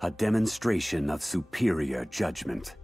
A demonstration of superior judgment.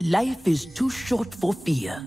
Life is too short for fear.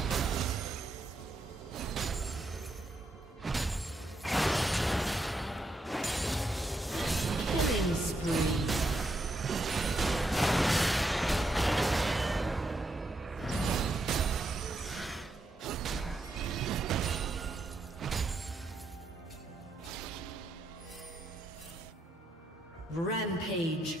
Rampage.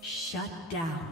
Shut down.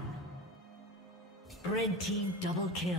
Red team double kill.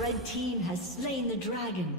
Red team has slain the dragon.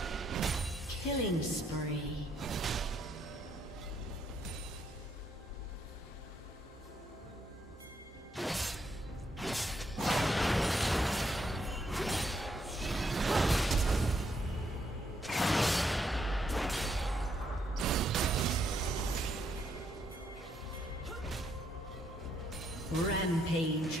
Rampage.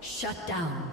Shut down.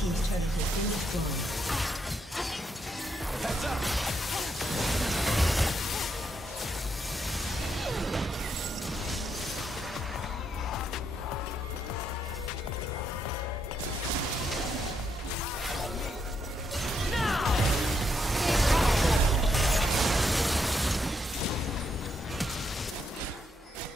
Team's turret has been destroyed. Shut down.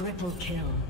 Triple kill.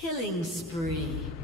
Killing spree.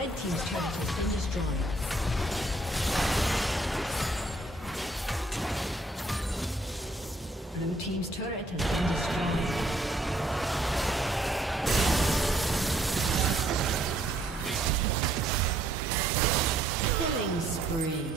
Red Team's turret has been destroyed. Blue Team's turret has been destroyed. Killing spree.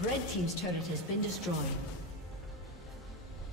Red Team's turret has been destroyed.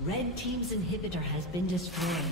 Red Team's inhibitor has been destroyed.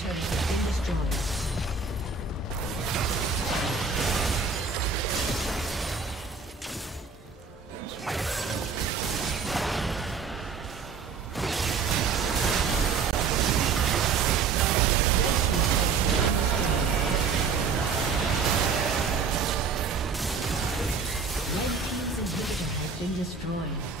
been destroyed.